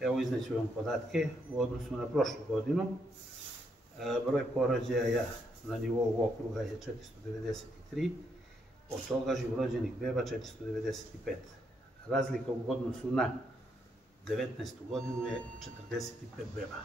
Evo izneću vam podatke u odnosu na prošlu godinu. E, broj porođaja na nivou okruga je 493, od toga živorođenih beba 495. Razlika u odnosu na 19. godinu je 45 beba.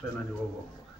To je na nivou okruga.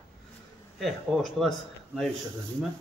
E, ovo što vas najviše zanima,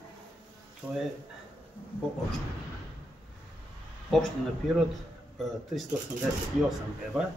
to je po opštinama. Opština Pirot, 388 beba,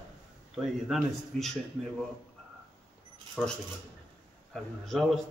Тоа е 11 више него прошле години. Али, на жалост,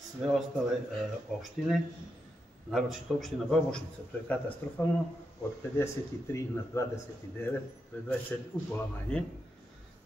све остале е, обштине, нарочито обштина Бабошница, тоа е катастрофално, од 53 на 29, тоа е 24, упола мање,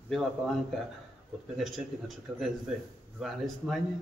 Бела Паланка од 54 на 42, 12 мање,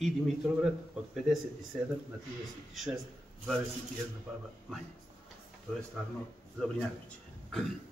и Димитровград од 57 на 36, 21 баба мање. Тоа е стварно забринјавајќе.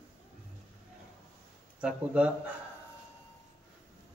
Tako da,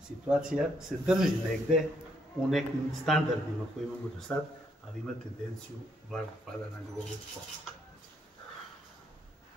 situacija se drži negde u nekim standardima koje imamo do sad, ali ima tendenciju blagog pada na nivou okruga.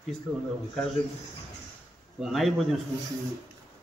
Iskreno da vam kažem, u najboljem slučaju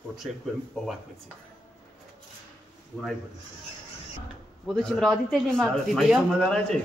očekujem ovakve cifre. U najboljem slučaju. Budućim roditeljima bi bio... majkama da rađaju.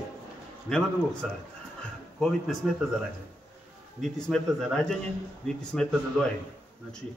Nema drugog saveta. COVID ne smeta za rađanje. Niti smeta za rađanje, niti smeta za dojenje. Znači,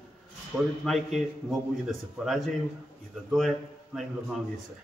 COVID majke mogu i da se porađaju i da doje najnormalnije sve.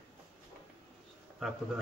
Tako da,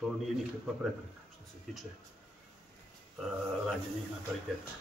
to nije nikakva prepreka što se tiče uh, rađanja i nataliteta.